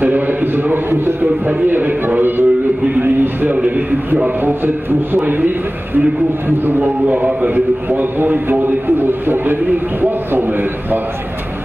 Et voilà qui se lance pour cette première épreuve. Le prix du ministère de l'Agriculture à 37% et demi. Une course touche au moins arabe âgé de 3 ans. Il en découvre sur 2300 mètres.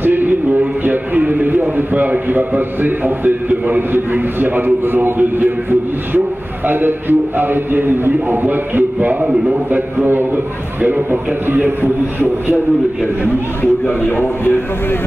C'est Greenwald qui a pris le meilleur départ et qui va passer en tête devant les tribunes. Cyrano venant en deuxième position. Adagio Aredienne, lui, emboîte le pas. Le long corde galope en quatrième position. Tiano de Cajus. Au dernier rang vient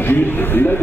juste la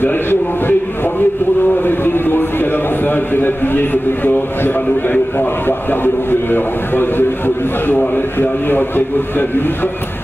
Direction l'entrée du premier tournant avec Greenwald qui a l'avantage de l'appuyer de corde. Cyrano galopant à trois quarts de longueur. En troisième position à l'intérieur, Thiago Cajus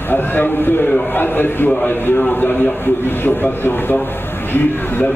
à sa hauteur Adagio Aradien en dernière position passé en temps, juste la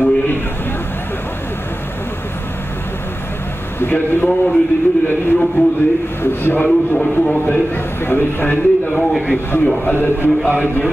C'est quasiment le début de la ligne opposée. Cyrano se retrouve en tête avec un nez d'avance sur Adagio Aradien.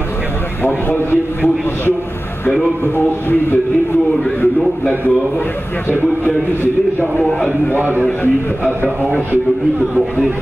En troisième position, galope ensuite Dream le long de la corde. De est légèrement à l'ouvrage ensuite à sa hanche et venu de porter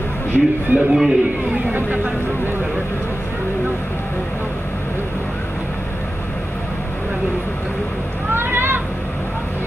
juste la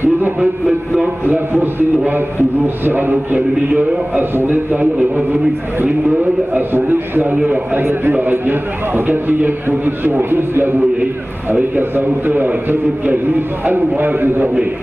Ils fait maintenant la fausse ligne droite, toujours Cyrano qui a le meilleur, à son intérieur est revenu Grimgold, à son extérieur Agatou Aradien, en quatrième position juste la Boéry, avec à sa hauteur Thiago Casus, à l'ouvrage désormais.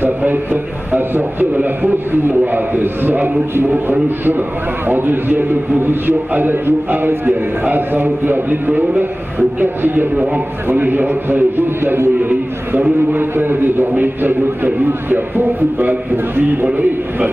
S'apprête à sortir de la fausse ligne droite, Cyrano qui montre le chemin, en deuxième position Agatou Aradien, à sa hauteur Grimgold, au quatrième rang, en léger retrait juste la Boéry, dans le lointain désormais Thiago qui a beaucoup de balles pour suivre le rythme.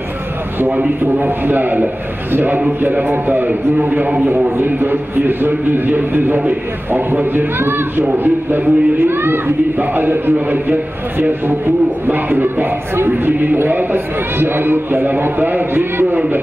Son ami tournant final, Cyrano qui a l'avantage, de longueur environ, Lindon qui est seul deuxième désormais. En troisième position, juste la Bouéry, poursuivi par Aredien qui à son tour marque le pas. Ultime ligne droite, Cyrano qui a l'avantage, Lindon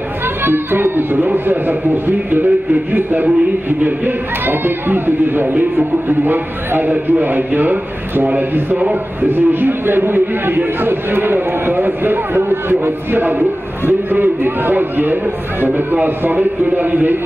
qui tente de se lancer à sa poursuite, de même juste la qui vient bien en tête piste désormais, beaucoup plus loin, Adagio Aredien sont à la distance, et c'est juste la Bouéry qui vient s'assurer l'avantage maintenant sur Cyrano. Les des troisièmes sont maintenant à 100 mètres de l'arrivée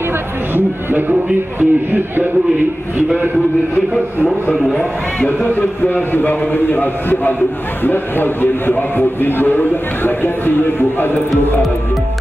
sous la conduite de Juste Gabouéry qui va imposer très facilement sa loi. La deuxième place va revenir à Cyrano. La troisième sera pour Desgaules. La quatrième pour Adagio Aragné.